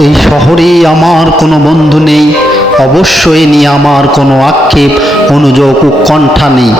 এই শহরে আমার কোনো বন্ধু নেই। অবশ্যই নিয়ে আমার কোনো আক্ষেপ অনুযোগ উৎকণ্ঠা নেই।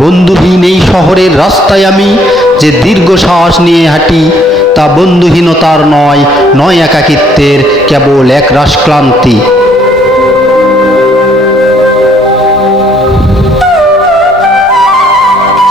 বন্ধুহীন এই শহরের রাস্তায় আমি যে দীর্ঘশ্বাস নিয়ে হাঁটি, তা বন্ধুহীনতার নয় নয় একাকিত্বের কেবল এক রাসক্লান্তি।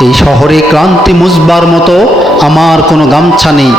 এই শহরে ক্লান্তি মুজবার মতো আমার কোনো গামছা নেই।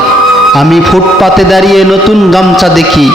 আমি ফুটপাতে দাঁড়িয়ে নতুন গামছা দেখি।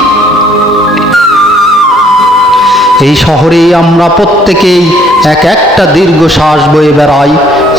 এই শহরে আমরা প্রত্যেকেই এক একটা দীর্ঘ শ্বাস বয়ে বেড়াই।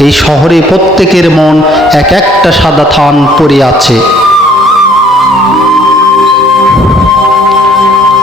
এই শহরে প্রত্যেকের মন এক একটা সাদা থান পড়ে আছে।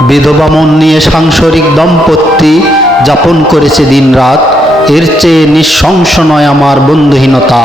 বিধবা মন নিয়ে সাংসারিক দম্পতি যাপন করেছে দিনরাত। এর চেয়ে নিঃশংস নয় আমার বন্ধুহীনতা।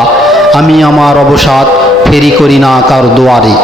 আমি আমার অবসাদ ফেরি করি না কার দুয়ারে।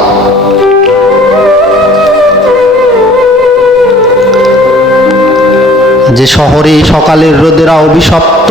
যে শহরে সকালের রোদেরা অভিশপ্ত,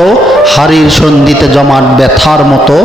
হাড়ির সন্ধিতে জমাট ব্যথার মতো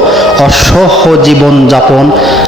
অসহ্য জীবন যাপন,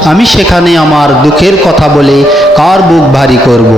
আমি সেখানে আমার দুঃখের কথা বলে কার বুক ভারী করব?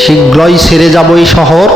শীঘ্রই সেরে যাব এই শহর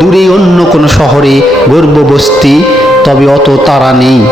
দূরে অন্য কোনো শহরে গর্ববস্তি তবে অত তারা নেই।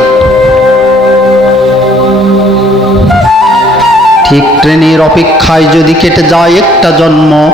ঠিক ট্রেনের অপেক্ষায় যদি কেটে যায় একটা জন্ম,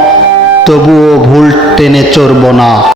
তবুও ভুল ট্রেনে চড়ব না।